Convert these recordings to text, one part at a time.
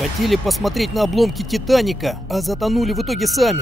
Хотели посмотреть на обломки Титаника, а затонули в итоге сами.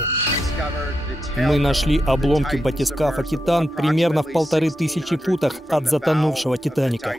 Мы нашли обломки батискафа «Титан» примерно в полторы тысячи футах от затонувшего «Титаника».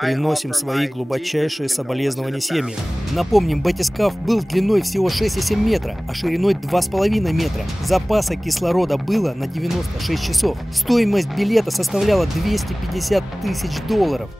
Приносим свои глубочайшие соболезнования семьям. Напомним, батискаф был длиной всего 6,7 метра, а шириной 2,5 метра. Запаса кислорода было на 96 часов. Стоимость билета составляла 250 тысяч долларов.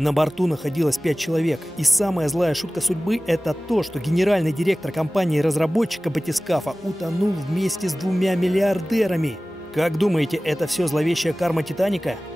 На борту находилось пять человек, и самая злая шутка судьбы – это то, что генеральный директор компании-разработчика батискафа утонул вместе с двумя миллиардерами. Как думаете, это все зловещая карма Титаника?